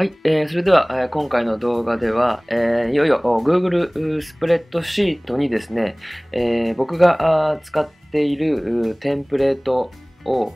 はい、えー、それでは、えー、今回の動画では、えー、いよいよ Google スプレッドシートにですね、えー、僕が使っているテンプレートを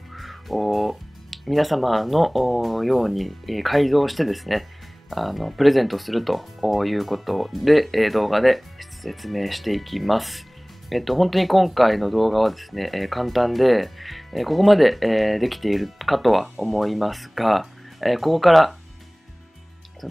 皆様のように改造してですね、あのプレゼントするということで、動画で説明していきます。えっと、本当に今回の動画はですね、え簡単で、えここまで、えできているかとは思いますが、えここから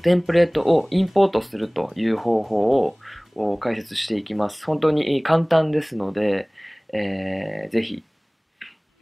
テンプレートをインポートするという方法を解説していきます。本当に簡単ですので、えー、ぜひ、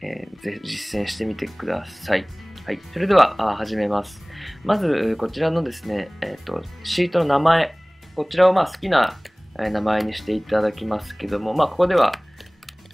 えー、ぜひ実践してみてください。はい。それでは始めます。まず、こちらのですね、えっ、ー、と、シートの名前、こちらをまあ好きな名前にしていただきますけども、まあ、ここでは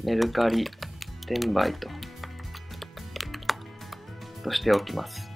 メルカリ転売と、としておきます。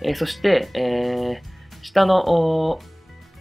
え、そして、え、下の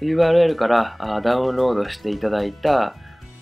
URL からあダウンロードしていただいた、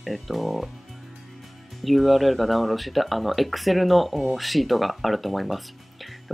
えっ、と、URL がダウンロードしていたあの Excel のシートがあると思います。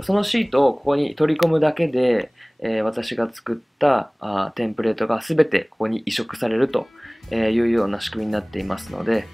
そのシートをここに取り込むだけで、え、私が作ったあテンプレートが全てここに移植されるというような仕組みになっていますので、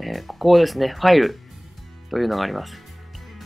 え、ここをですね、ファイルというのがあります。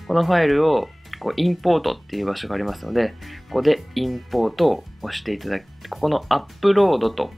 このファイルをこうインポートっていう場所がありますので、ここでインポートを押していただき、ここのアップロードと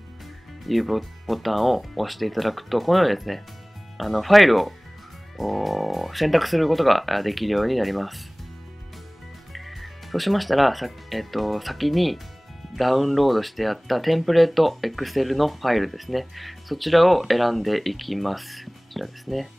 いうボタンを押していただくと、このようにですね、あのファイルを選択することができるようになります。そうしましたら、さえっと、先にダウンロードしてあったテンプレート Excel のファイルですね。そちらを選んでいきます。こちらですね。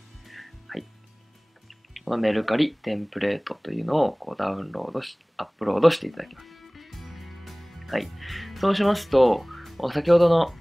このメルカリテンプレートというのをこうダウンロードし、アップロードしていただきます。はい。そうしますと、先ほどの、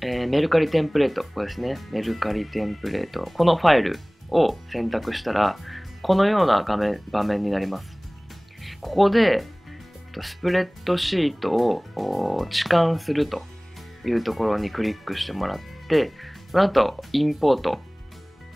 えー、メルカリテンプレート、ここですね。メルカリテンプレート。このファイルを選択したら、このような画面、場面になります。ここで、スプレッドシートを置換するというところにクリックしてもらって、その後、インポート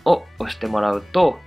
を押してもらうと、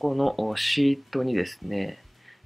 このシートにですね、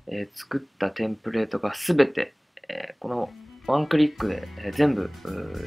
えー、作ったテンプレートがすべて、えー、このワンクリックで、全部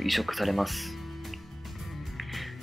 移植されます。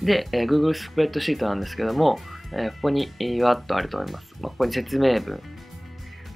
で、えー、Google スプレッドシートなんですけども、えー、ここにわっとあると思います。まあ、ここに説明文。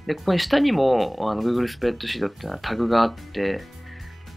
で、ここに下にもあの Google スプレッドシートっていうのはタグがあって、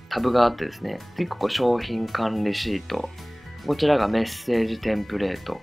タブがあってですね、で、ここ商品管理シート。こちらがメッセージテンプレート。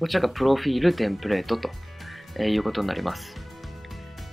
こちらがプロフィールテンプレートということになります。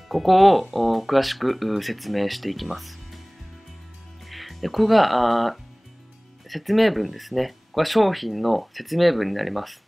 ここを詳しく説明していきます。でここが説明文ですね。これは商品の説明文になります。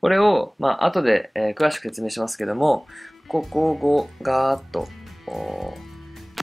これを、まあ後で、え、詳しく説明しますけども、ここをガーッとこ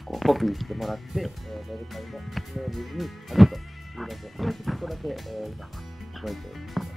うコピーしてもらって、えー、メルカリの説明文に貼るというだけ。これちょっとだけ、えー、今、覚えておいてく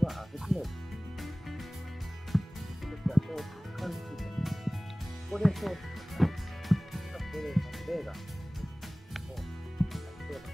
ださい。これは説明文。ここで商品の管理、これの例が、もう、例えば、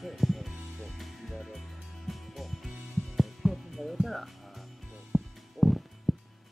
で、えっと、URL なんですけども、商品が売れたら、あこを、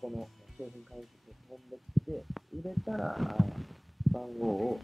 この商品管理を飛んできて、売れたら、番号を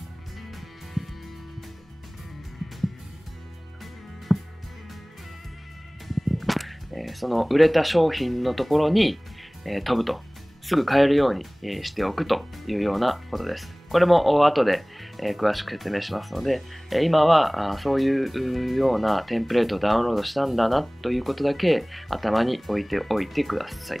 その売れた商品のところに、え飛ぶと、すぐ買えるように、しておくというようなことです。これも後で、え詳しく説明しますので、え今はあそういうようなテンプレートをダウンロードしたんだなということだけ頭に置いておいてください。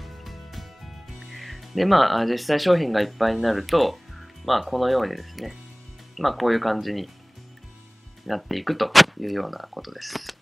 で、まあ、実際商品がいっぱいになると、まあ、このようにですね、まあ、こういう感じになっていくというようなことです。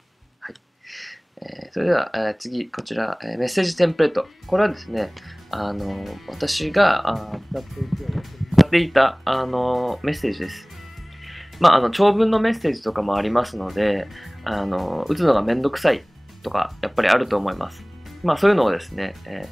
それでは、え次、こちら、えメッセージテンプレート。これはですね、あの私が使っていて使っていたあのメッセージです。まあ、あの長文のメッセージとかもありますので、あの打つのがめんどくさいとか、やっぱりあると思います。まあ、そういうのをですね、え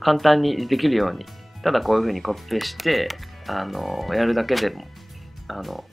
ー、簡単にできるように、ただこういうふうにコピペして、あのやるだけでもあの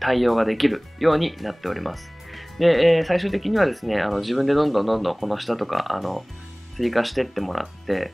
対応ができるようになっております。で、えー、最終的にはですね、あの自分でどんどんどんどんこの下とかあの追加してってもらって、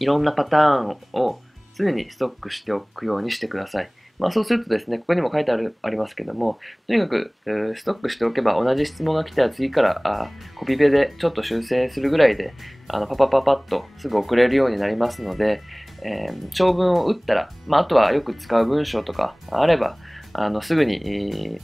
いろんなパターンを常にストックしておくようにしてください。まあ、そうするとですね、ここにも書いてあるありますけども、とにかく、ストックしておけば同じ質問が来たら次からあコピペでちょっと修正するぐらいであのパパパパッとすぐ送れるようになりますので、えー、長文を打ったら、まあ、あとはよく使う文章とかあれば、あのすぐに、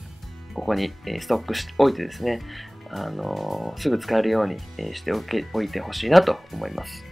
ここにストックしておいてですね、あのすぐ使えるようにしておけおいてほしいなと思います。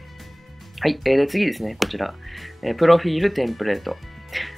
はい。えー、で次ですね、こちら。えプロフィールテンプレート。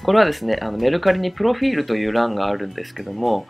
これはですね、あのメルカリにプロフィールという欄があるんですけども、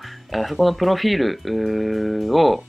そこのプロフィールを、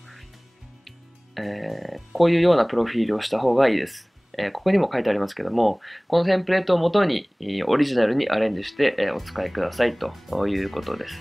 えー、こういうようなプロフィールをした方がいいです。え、ここにも書いてありますけども、このテンプレートをもとにオリジナルにアレンジして、え、お使いくださいということです。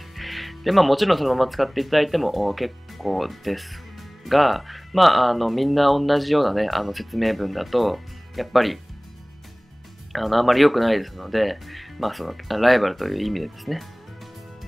で、まあもちろんそのまま使っていただいても結構ですが、まああのみんな同じようなね、あの説明文だと、やっぱりあのあんまり良くないですので、まあそのライバルという意味でですね。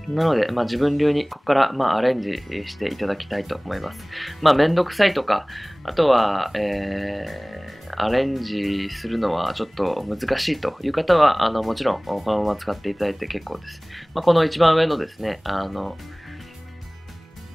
なので、まあ、自分流にここから、まあ、アレンジしていただきたいと思います。まあ、めんどくさいとか、あとは、えー、アレンジするのはちょっと難しいという方は、あの、もちろん、このまま使っていただいて結構です。まあ、この一番上のですね、あの、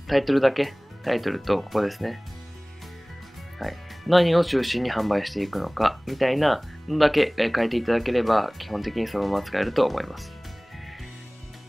タイトルだけ、タイトルとここですね。はい。何を中心に販売していくのか、みたいなのだけ変えていただければ、基本的にそのまま使えると思います。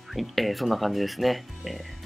はい、えー、そんな感じですね。えー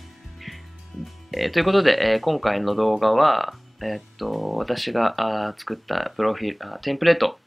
えー、ということで、えー、今回の動画は、え、っと私があ作ったプロフィールあ、テンプレート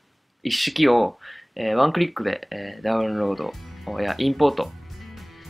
一式を、えー、ワンクリックで、えー、ダウンロードやインポート、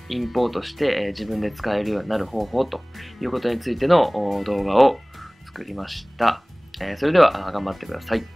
インポートして、えー、自分で使えるようになる方法ということについての動画を作りました。え、それでは頑張ってください。